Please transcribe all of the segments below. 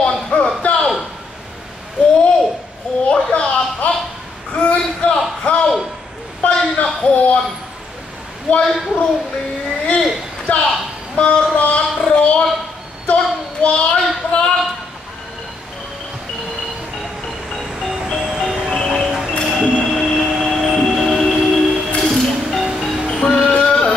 ก่อนเถิดเจ้า กูขออย่าทับคืนกลับเข้า ไปนคร ไว้พรุ่งนี้จะ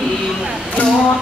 bị đốt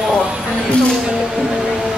một tình yêu